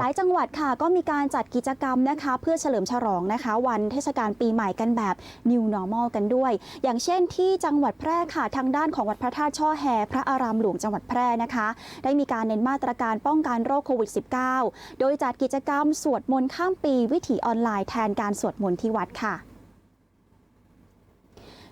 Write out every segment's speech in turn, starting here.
หลายจังหวัดค่ะก็มีการจัดกิจกรรมนะคะ เพื่อเฉลิมฉลองนะคะ วันเทศกาลปีใหม่กันแบบ New Normal กันด้วย อย่างเช่นที่จังหวัดแพร่ค่ะทางด้านของวัดพระธาตุช่อแฮพระอารามหลวงจังหวัดแพร่นะคะ ได้มีการเน้นมาตรการป้องกันโรคโควิด -19 โดยจัดกิจกรรมสวดมนต์ข้ามปีวิถีออนไลน์แทนการสวดมนต์ที่วัดค่ะ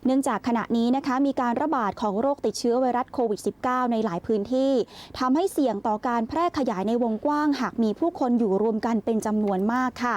เนื่องจากขณะนี้นะคะมีการระบาดของโรคติดเชื้อไวรัสโควิด -19 ในหลายพื้นที่ทำให้เสี่ยงต่อการแพร่ขยายในวงกว้าง หากมีผู้คนอยู่รวมกันเป็นจำนวนมากค่ะ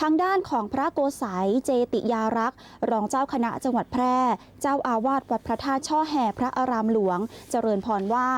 ทางด้านของพระโกสัยเจติยารักษ์รองเจ้าคณะจังหวัดแพร่ เจ้าอาวาสวัดพระธาตุช่อแห่พระอารามหลวง เจริญพรว่า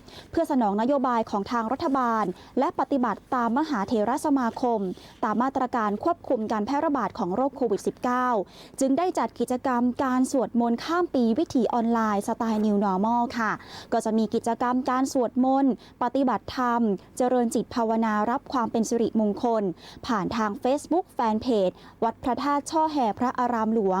เพื่อสนองนโยบายของทางรัฐบาล และปฏิบัติตามมหาเถรสมาคม ตามมาตรการควบคุมการแพร่ระบาดของโรคโควิด -19 จึงได้จัดกิจกรรมการสวดมนต์ข้ามปีวิถีออนไลน์สไตล์ New Normal ค่ะ ก็จะมีกิจกรรมการสวดมนต์ปฏิบัติธรรม เจริญจิตภาวนารับความเป็นสิริมงคล ผ่านทาง Facebook แฟนเพจวัดพระธาตุช่อแห่พระอารามหลวง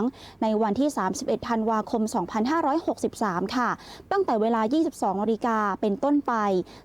ในวันที่ 31 ธันวาคม 2563 ค่ะ ตั้งแต่เวลา 22นาฬิกาเป็นต้นไป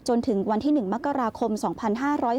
จนถึงวันที่ 1 มกราคม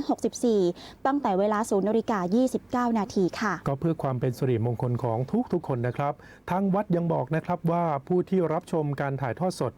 2564 ตั้งแต่เวลา0นาฬิกา 29 นาทีค่ะ ก็เพื่อความเป็นสิริมงคลของทุกๆคนนะครับ ทางวัดยังบอกนะครับว่าผู้ที่รับชมการถ่ายทอดสด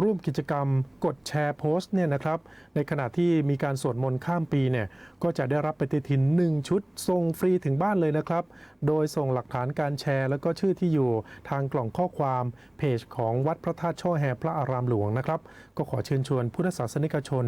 ร่วมกิจกรรมกดแชร์โพสต์เนี่ยนะครับ ในขณะที่มีการสวดมนต์ข้ามปีเนี่ยก็จะได้รับปฏิทิน 1 ชุดส่งฟรีถึงบ้านเลยนะครับ โดยส่งหลักฐานการแชร์ แล้วก็ชื่อที่อยู่ทางกล่องข้อความเพจของวัดพระธาตุช่อแฮพระอารามหลวงนะครับ ก็ขอเชิญชวนพุทธศาสนิกชน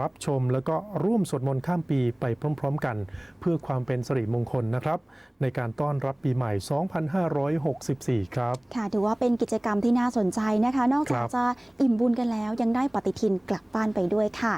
รับชม แล้วก็ร่วมสวดมนต์ข้ามปีไปพร้อม ๆ กัน เพื่อความเป็นสิริมงคลนะครับ ในการต้อนรับปีใหม่ 2564 ครับค่ะถือว่าเป็นกิจกรรมที่น่าสนใจนะคะ นอกจากครับจะอิ่มบุญกันแล้วยังได้ปฏิทินกลับบ้านไปด้วยค่ะ